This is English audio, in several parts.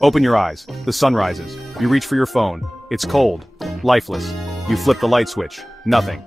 Open your eyes. The sun rises. You reach for your phone. It's cold. Lifeless. You flip the light switch. Nothing.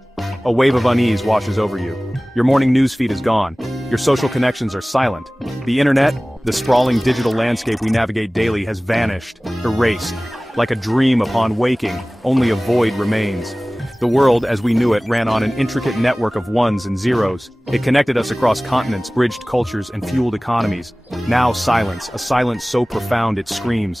A wave of unease washes over you. Your morning newsfeed is gone. Your social connections are silent. The internet, the sprawling digital landscape we navigate daily has vanished, erased. Like a dream upon waking, only a void remains. The world, as we knew it, ran on an intricate network of ones and zeros. It connected us across continents, bridged cultures, and fueled economies. Now silence, a silence so profound it screams.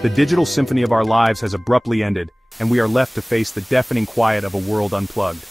The digital symphony of our lives has abruptly ended, and we are left to face the deafening quiet of a world unplugged.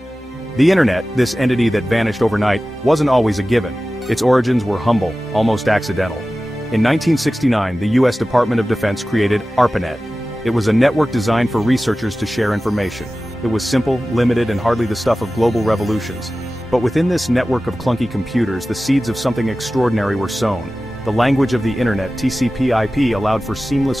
The internet, this entity that vanished overnight, wasn't always a given. Its origins were humble, almost accidental. In 1969, the U.S. Department of Defense created ARPANET, it was a network designed for researchers to share information. It was simple, limited and hardly the stuff of global revolutions. But within this network of clunky computers the seeds of something extraordinary were sown. The language of the internet, TCP/IP allowed for seamless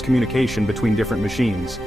communication between different machines.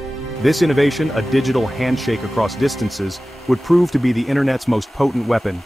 This innovation, a digital handshake across distances, would prove to be the internet's most potent weapon.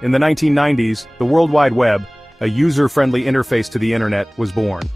In the 1990s, the World Wide Web, a user-friendly interface to the internet, was born.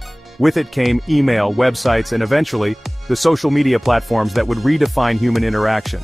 With it came email, websites, and eventually, the social media platforms that would redefine human interaction.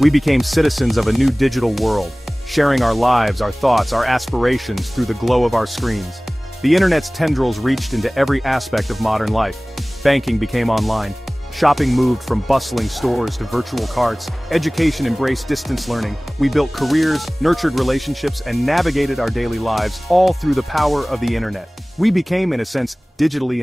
We became citizens of a new digital world, sharing our lives, our thoughts, our aspirations through the glow of our screens. The internet's tendrils reached into every aspect of modern life. Banking became online. Shopping moved from bustling stores to virtual carts. Education embraced distance learning. We built careers, nurtured relationships, and navigated our daily lives, all through the power of the internet. We became, in a sense, digitally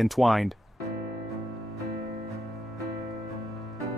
entwined.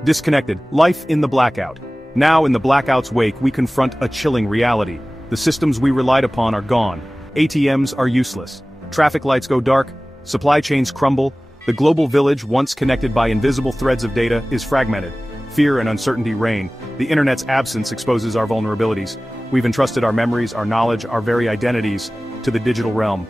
Disconnected, life in the blackout. Now in the blackout's wake we confront a chilling reality. The systems we relied upon are gone. ATMs are useless. Traffic lights go dark, supply chains crumble, the global village once connected by invisible threads of data is fragmented. Fear and uncertainty reign. The internet's absence exposes our vulnerabilities. We've entrusted our memories, our knowledge, our very identities to the digital realm.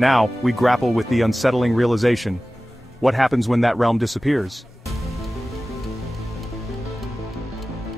Now, we grapple with the unsettling realization. What happens when that realm disappears?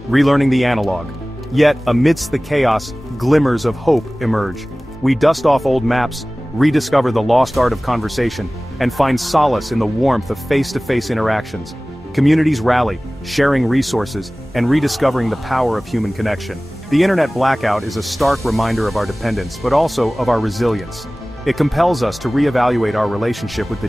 Relearning the analog. Yet, amidst the chaos, glimmers of hope emerge. We dust off old maps, rediscover the lost art of conversation, and find solace in the warmth of face-to-face -face interactions. Communities rally, sharing resources, and rediscovering the power of human connection. The internet blackout is a stark reminder of our dependence, but also of our resilience. It compels us to reevaluate our relationship with the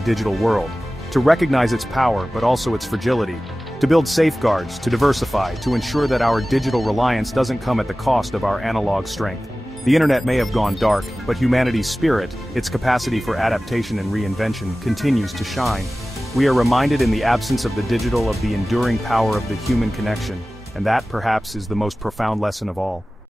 digital world, to recognize its power but also its fragility, to build safeguards, to diversify, to ensure that our digital reliance doesn't come at the cost of our analog strength. The internet may have gone dark, but humanity's spirit, its capacity for adaptation and reinvention, continues to shine. We are reminded in the absence of the digital of the enduring power of the human connection, and that perhaps is the most profound lesson of all.